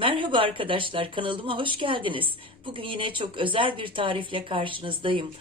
Merhaba arkadaşlar, kanalıma hoş geldiniz. Bugün yine çok özel bir tarifle karşınızdayım.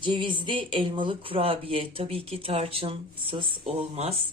Cevizli elmalı kurabiye, tabii ki tarçınsız olmaz.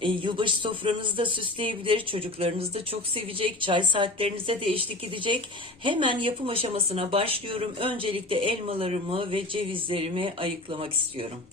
E, yılbaşı sofranızı da süsleyebilir, çocuklarınız da çok sevecek, çay saatlerinize de eşlik edecek. Hemen yapım aşamasına başlıyorum. Öncelikle elmalarımı ve cevizlerimi ayıklamak istiyorum.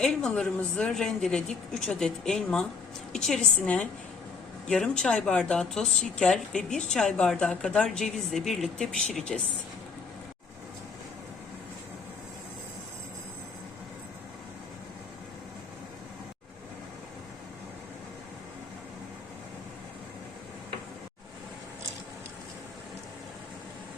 Elmalarımızı rendeledik. 3 adet elma. İçerisine yarım çay bardağı toz şeker ve 1 çay bardağı kadar cevizle birlikte pişireceğiz.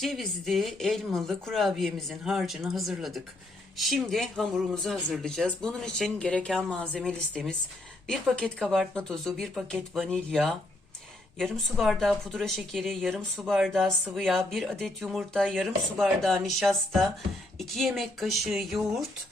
Cevizli elmalı kurabiyemizin harcını hazırladık. Şimdi hamurumuzu hazırlayacağız. Bunun için gereken malzeme listemiz bir paket kabartma tozu, bir paket vanilya, yarım su bardağı pudra şekeri, yarım su bardağı sıvı yağ, bir adet yumurta, yarım su bardağı nişasta, iki yemek kaşığı yoğurt,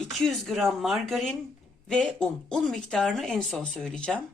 200 gram margarin ve un. Un miktarını en son söyleyeceğim.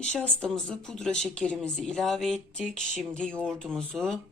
Nişastamızı, pudra şekerimizi ilave ettik. Şimdi yoğurdumuzu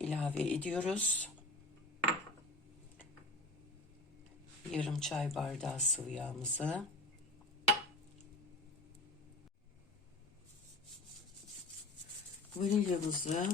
ilave ediyoruz. Yarım çay bardağı sıvı yağımızı. Vanilyamızı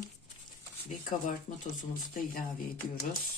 ve kabartma tozumuzu da ilave ediyoruz.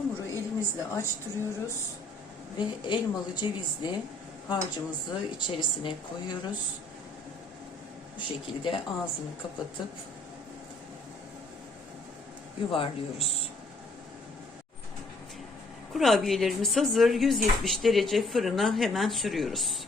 Hamuru elimizle açtırıyoruz ve elmalı cevizli harcımızı içerisine koyuyoruz. Bu şekilde ağzını kapatıp yuvarlıyoruz. Kurabiyelerimiz hazır. 170 derece fırına hemen sürüyoruz.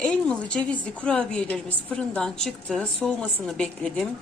Elmalı cevizli kurabiyelerimiz fırından çıktı. Soğumasını bekledim.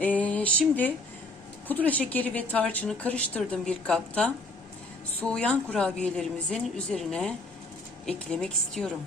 Ee, şimdi pudra şekeri ve tarçını karıştırdım bir kapta. Soğuyan kurabiyelerimizin üzerine eklemek istiyorum.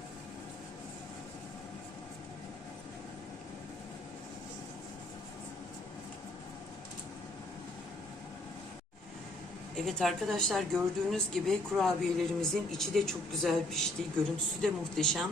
Evet arkadaşlar gördüğünüz gibi kurabiyelerimizin içi de çok güzel pişti. Görüntüsü de muhteşem.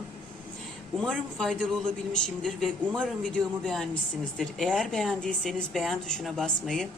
Umarım faydalı olabilmişimdir ve umarım videomu beğenmişsinizdir. Eğer beğendiyseniz beğen tuşuna basmayı,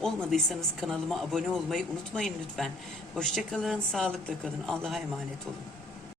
olmadıysanız kanalıma abone olmayı unutmayın lütfen. Hoşçakalın, sağlıkla kalın, Allah'a emanet olun.